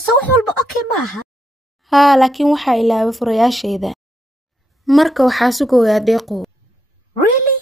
soo wax walba okay maaha. Haa laakiin waxaa ilaaway furayaashayda marka waxaa sugayaa deeqow really?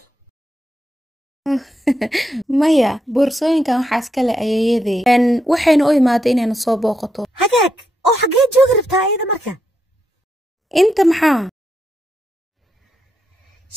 Maya boorsooyinkan waxaa iskale ayeeyadey Een, waxayna u imaaday inayna soo booqato. Hagaag! Oo xaggee joogi rabtaa ayada marka? Inta maxaa?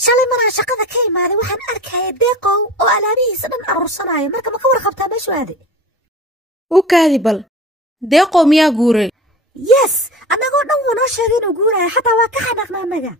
Shalay maraan shaqada ka imaaday waxaan arkaya deeqow oo alaabihiisa dhan aruursanayo marka ma ka warqabtaa meeshu aade u kaadi bal deeqow miyaa guuray yes annagoo dhan wuu noo sheegay inuu guurayo xataa waa ka xanaaqna annaga.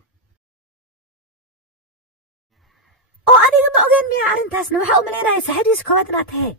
Oo aniga ma ogeen miyaa arrintaasna waxaa u malaynaya saaxiibdiisa koowaad inaad tahay.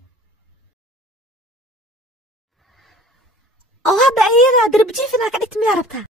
Oo hadda iyadaa darbijiif inaad ka dhigta miyaa rabtaa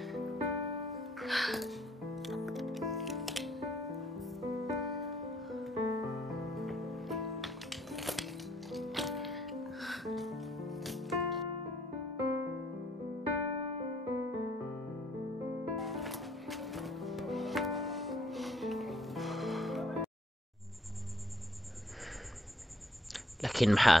laakiin maxaa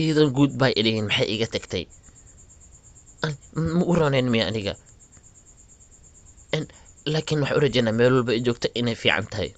iyadoon guud baa idhihin maxay iga tagtay? Ma u ronayn miya aniga. Laakiin waxaan u rajaynaa meel walba ay joogto inay fiican tahay.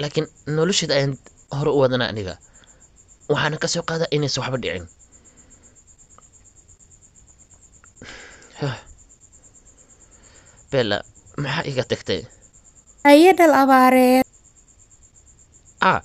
Laakiin nolosheeda ayaan hore u wadanaa aniga. Waxaana ka soo qaadaa inaysan waxba dhicin. Bella maxaa iga tagtay haye dhal abaareed ah.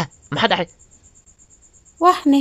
Ah maxaa dhacay? Waxne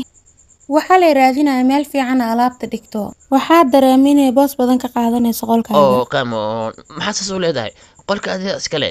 waxaa la raadinaya meel fiican alaabta dhigto. Waxaa dareemay inay boos badan ka qaadanayso qolkaaga. Oo qamoon maxaa saas u leedahay? Qolka adiga iskale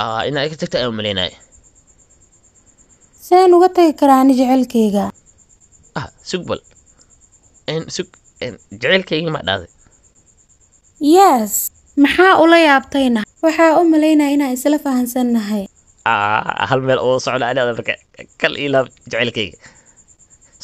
ah inaa iga tagta ayaan u malaynaya seen uga tagi karaa ani jecelkayga? Ah sug bal. En, sug. En, jaceylkayga ma dhaaday. Yes maxaa ula yaabtayna? Waxaa u malaynaya inaan isla fahansannahay. Ah hal meel oo socda aniada marka kal ilaab jaceylkayga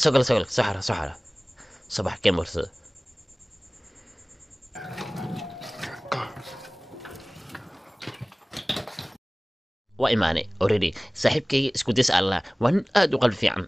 soo gal soo gal soo xara soo xara keen borsada waa imaanay already saaxiibkayga isku dis allah waa nin aad u qalbi fiican.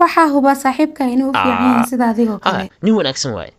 Waxaa hubaa saaxiibka inuu u fiican yahay Ah. sida adigoo kale. nin wanaagsan waaye.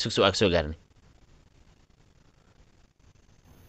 Sug sug ag soo gaarnay isku days haa abadhalka soo socya soo socya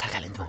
kalkaal intimo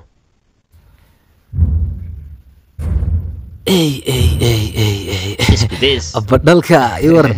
ey ey ey ey ey isku days abadhalka ii waran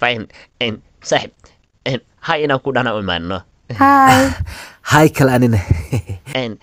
fine en saaxib en hay inaan ku dhana u imaanno hay kale anina en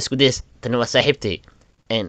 isku days tani waa saaxiibtay en.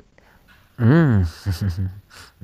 Mm.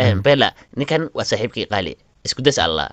en bella ninkan waa saaxiibkii qaali isku days allah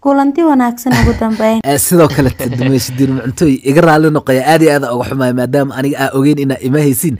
kulanti wanaagsan ugu dambeyn. Eh, sidoo kale dumaysidiin mucuntoy iga raali noqoya aad iyo aad uga xumaay maadaama aniga aa ogeyn inaa ima haysiin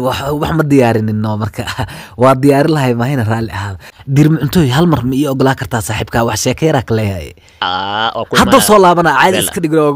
wax ma diyaarinin no marka. Waa diyaari lahay mahayna raalli ahaada dir mucuntoy hal mar ma ii ogolaa kartaa saaxiibkaa wax sheeka yaraa ka leeyahay. Ah hadda soo laabana caadi iska dhigna waa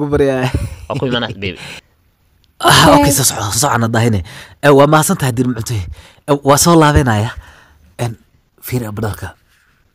imaanaa baby. Ah, okay soo soco soo socona dahine Eh, waa mahadsan tahay dir mucuntoy Eh, waa soo laabenaya En, fiir abadhalka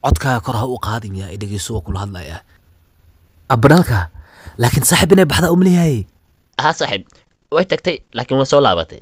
codkaaga kor ha u qaadin yaa dhegeyso waa kula hadlaya abadhalka laakiin saaxiib inay baxdaa umleeyahay ha saaxiib way tagtay laakiin way soo laabatay.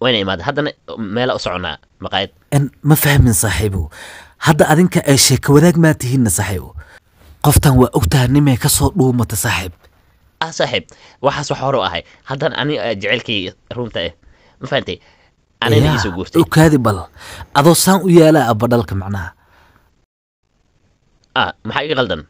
Wayna imaaday haddana meela u soconaa maqaayad ma fahmin saaxiibow. Hadda adinka ay sheeko wadaag maa tihiinna saaxiibow. Qoftan waa ogtahay nimay ka soo dhuumata saaxiib ah saaxiib waxaas wax hore u ahay. Haddana ani jecelkayga runta eh. Ma fahantay anina iisoo guurtay ogaadi bal. Adoo saan u yaalaa abadhalka macnaha. ah maxaa iga qaldan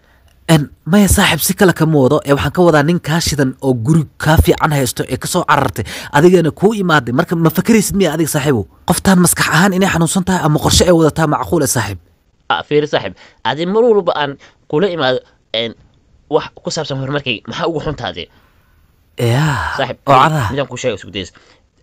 maya saaxiib si kale kama wado ee waxaan ka wadaa nin kaa shidan oo guri kaa fiican haysto ee ka soo carartay. Adigana kuu imaaday. Marka ma fakaraysid miya adiga saaxiibow? Qoftaan maskax ahaan inay xanuunsan tahay ama qorshe ay wadataa macquul e saaxiib. Ah fiiri saaxiib. Adi mar walba aan kula imaado wax ku saabsan horumarkayga maxaa ugu xuntaade yaa saaxiib oo cadaa midaan ku sheega isku days.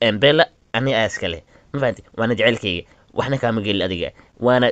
En bella ani aa iskale ma fahantay waana jecelkayga. Waxna kaama gelin adiga. Waana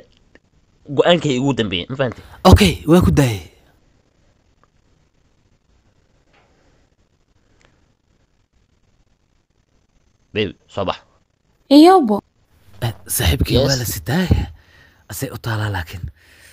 go'aankayga ugu dambeeyay ma fahantay okay waa ku daayay. Baby soo bax. Iyobo Eh, saaxiibkii Yes. waa la sitaay. Asay u taalaa laakiin.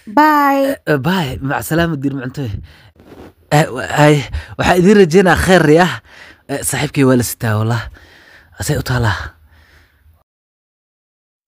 Eh, baay mac salaama dir macuntoy Eh, wa- ay waxaa idiin rajeynaa kheer ah Eh, saaxiibkii waa la sitaa wallah asay u taalaa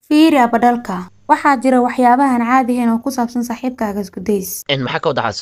fiiri abadhalka waxaa jira waxyaabahan caadihayn oo ku saabsan saaxiibkaaga iskudays En maxaa ka wadacaas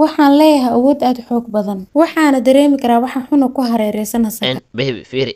waxaan leeyahay awood aad u xoog badan. Waxaana dareemi karaa waxa xuna ku hareereysan asaga. Baby fiiri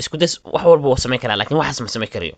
isku days wax walba waa samayn karaa laakiin waxaas ma samayn karayo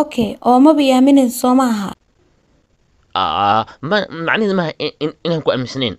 okay oo maba i aaminaysa soo ma aha. Aa, ma macnihiidu maaha in- in- inaan ku aaminsanayn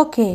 okay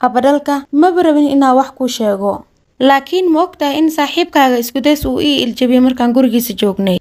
abadhalka maba rabin inaa wax kuu sheego laakiin ma ogtahay in saaxiibkaaga iskudays uu ii iljabiyey markaan gurigiisa joognay.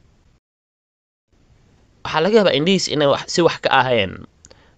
Waxaa laga yaabaa indhihiis inay si wax ka ahayeen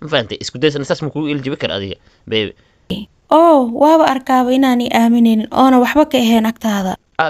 ma fahantay isku daysana saas ma kugu iljibi kara adiga baby. Oo waaba arkaaba inaan i aaminaynin oona waxba ka ahayn agtaada. Ah,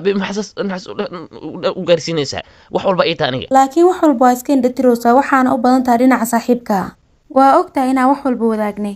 u gaarsiinaysaa? Wax walba ii taa aniga. Laakiin wax walba waa iska indhatirowsaa waxaana u badan tahay dhinaca saaxiibka. Waa ogtahay inaan wax walba wadaagnay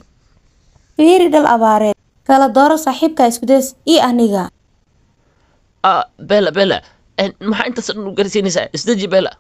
fiiri dhal abaareed. Kala dooro saaxiibka iskudays io aniga Ah, bella bella. En maxaa intaas dhan u gaarsiinaysaa isdeji bella.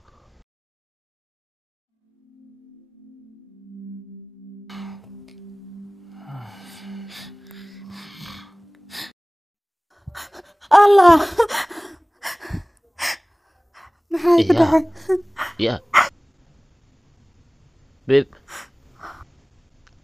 Allah. Maxaa igu dhacay ya.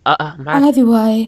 Ah ah maxaa caadi waaye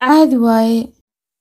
caadi waaye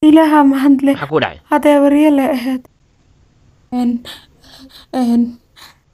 ilaaha mahadle maxaa ku dhacay? Haddee baryo le ahayd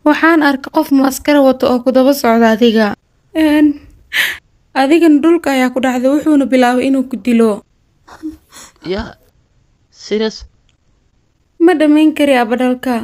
waxaan arkay qof maaskara wato oo ku daba socda adiga. N adigana dhulka ayaa ku dhacday wuxuuna bilaabay inuu ku dilo. Ma dhammayn kari abadhalka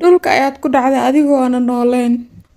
dhulka ayaad ku dhacday aana nooleen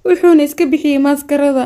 wuxuuna iska bixiyey maaskarada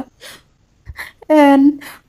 n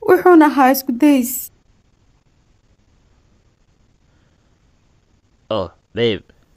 wuxuuna ahaa isku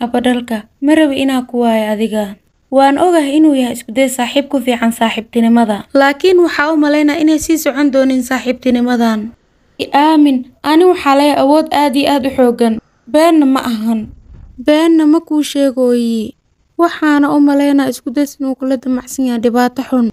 days abadhalka ma rabi inaa ku waayo adiga. Waan ogahay inuu yahay iskuday saaxiib ku fiican saaxiibtinimada. Laakiin waxaa u malaynaa inay sii socon doonin saaxiibtinimadan i aamin ani waxaa leeyahay awood aad iyo aad u xoogan beenna ma ahan. Beenna ma kuu sheegooyi. Waxaana u malaynaa iskudays inuu kula damacsan yahay dhibaato xun.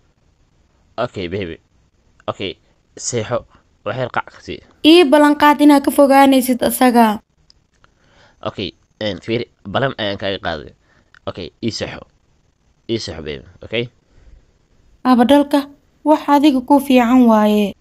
Okay baby. Okay seexo. Waxyar qac kasi ii ballanqaad inaad ka fogaanaysid asaga. Okay fiiri balan ayaan kaaga qaaday okay ii seexo ii seexo baby okay? Abadhalka wax adiga ku fiican waaye.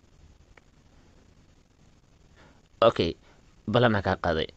Okay balanaa kaa qaaday.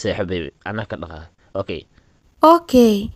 Seexo baby anaa ka dhaqaa. Okay. Okay.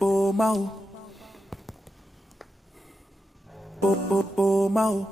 Oh mau. Oh oh oh mau.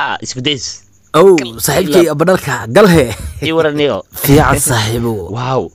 ah isku days ow saaxiibkay abadhalka galhe. Ii waraniyo fiican saaxiibow wow.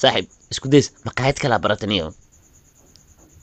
Saaxib isku days maqaayad kalaa barataniyo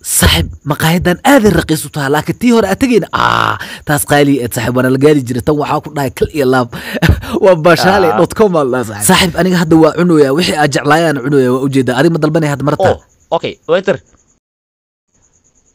saaxib maqaayadan aaday raqiis u taha laakiin tii hore aad tegayna aa taas qaali eed saaxib waana la gaari jira tan waxaa ku dhahay kal iyo laab. Waa bashaale dot com aa dhahaa saaxib aniga hadda waa cunoyaa wixii aad jeclaayaan cunooya waa u jeedaa adiga ma dalbanaya hadda marta oh okay waiter.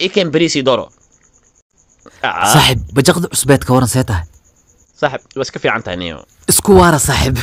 Iken beriisi doro. Ah, saaxib bajaqda cusbeed ka waran see tahay saaxib waa iska fiican tahay niyo isku waara saaxib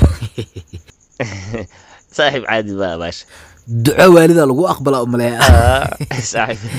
saaxib caadi baa baasha duco waalida lagu aqbalaa umaleeya Ah, saaxib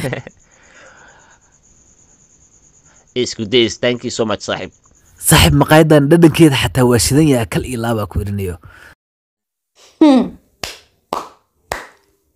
isku days. Thank you so much saaxib saaxib maqaayadan dhadhankeeda xataa waa shidan yahay kal iyo laabaa ku irinayo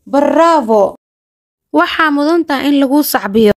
bravo waxaa mudan tahay in lagu sacbiyo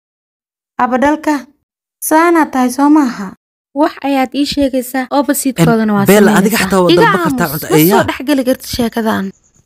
abadhalka saanaad tahay soo maaha wax ayaad ii sheegaysaa oo basiidkoodana waa Bella, samaynaysaa. adiga xataa waa Iga dalban kartaa aamus, cunto. ma soo Eeyaa. dhexgeli kartid sheekadan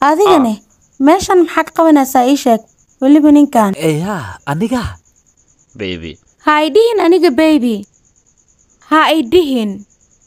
adigane meeshan maxaa ka qabanaysaa ii sheeg weliba ninkan eyaa aniga? Baby. Ha i dhihin aniga baby. Ha i dhihin.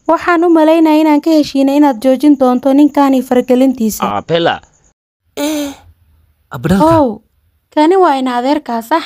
Waxaan u malaynaya inaan ka heshiinay inaad joojin doonto ninkan iyo faragelintiisa. Ah bella. Eh abdhalka ow kani waa ina adeerkaa sax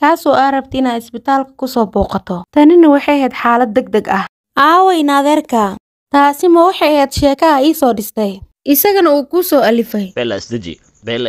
kaasoo aa rabta inaad isbitaalka ku soo booqato. Tanina waxay ahayd xaalad deg deg ah. Aawa ina adeerkaa taasi ma waxay ahayd sheekaha ii soo dhistay. Isagana uu kuu soo alifay. Isdeji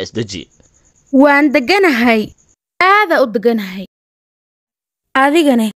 isdeji waan deganahay. Aada u deganahay. Adigane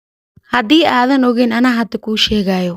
haddii aadan ogeyn anaa hadda kuu sheegayo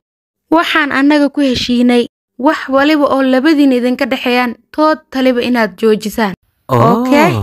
waxaan annaga ku heshiinay wax waliba oo labadiina idinka dhexeeyaan tood taliba inaad joojisaan. Okay.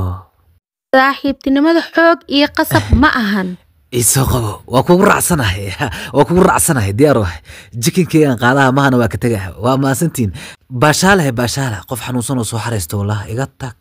Saaxiibtinimada xoog iyo qasab ma ahan. Isoo qabo waa kugu raacsanahay waa kugu raacsanahay diyaar wahay jikinkeygan qaadaha mahana waa ka tegaha waa maasantiin. Baashaalahe baashaala qof xanuunsan oo soo xaraysto wallahi iga tag.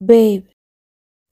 Beyb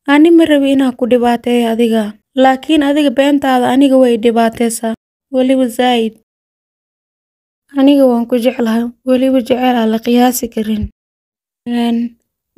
ani ma rabi inaan ku dhibaateeyo adiga laakiin adiga beentaada aniga way dhibaataysaa weliba zaa'id aniga waan ku jeclahay weliba jecel aan la qiyaasi karin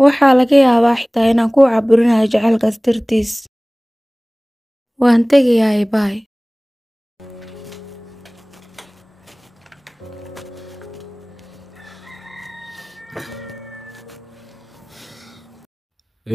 waxaa laga yaabaa xitaa inaan ku caburinayo jecelkaas dartiis. Waan tegayaa ibaay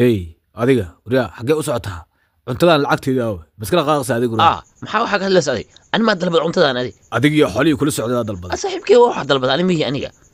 ey adiga waryaa xaggee u socotaa cuntadan lacagteeda aawe. Maskala qaaqsa adigu ah maxaa waxaa ka hadlaysa adig ani maa dalbad cuntadan adi adig iyo xolihii kula socdaa dalbada saaxiibkey waa waxaa dalbad ani mihi aniga. Ma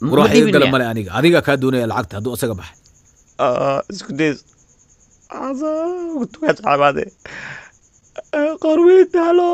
war diibin gala male aniga. Adiga kaa doonaya lacagta hadduu isaga baxay. Isku days. Qorweyn taalo